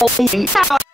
我们下。